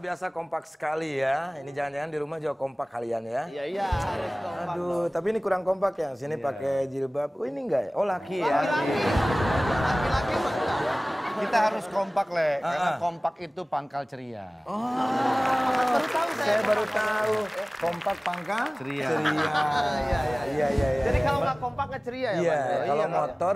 biasa kompak sekali ya. Ini jangan-jangan di rumah juga kompak kalian ya. Iya iya harus kompak. Aduh, tapi ini kurang kompak ya. Sini pakai jilbab. Oh, ini enggak ya? Oh, laki ya. Laki-laki. Enggak. Kita harus kompak, Le. Karena Ah, ah. kompak itu pangkal ceria. Baru tahu saya. Saya baru tahu. Kompak pangkal Ceria. Ceria. Iya, iya, Iya, iya, iya. Jadi kalau nggak kompak nggak ceria ya, Iya, Mas? kalau motor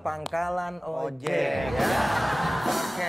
pangkalan ojek. Ya. Oke.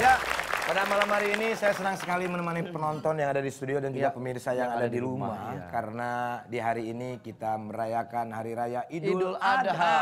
Ya, pada malam hari ini saya senang sekali menemani penonton yang ada di studio dan juga Ya, pemirsa yang, ada di rumah, iya. karena di hari ini kita merayakan hari raya Idul, Idul Adha. Adha.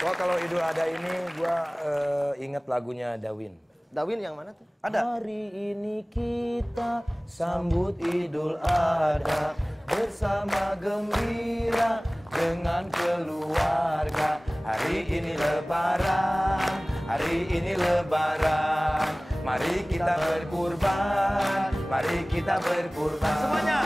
Wah kalau Idul Adha ini gua eh, ingat lagunya Dawin. Dawin yang mana tuh? Ada. Hari ini kita sambut Idul Adha bersama gembira dengan keluarga. Hari ini lebaran, hari ini lebaran. Mari kita berkurban, mari kita berkurban. Semuanya.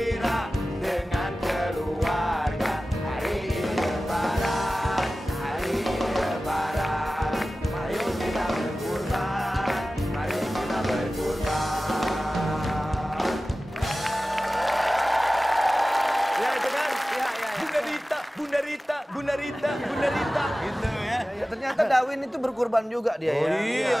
Bunda Rita, Bunda Rita, Bunda Rita. Gitu ya. Ya, ternyata Dawin itu berkurban juga dia Oh ya. iya.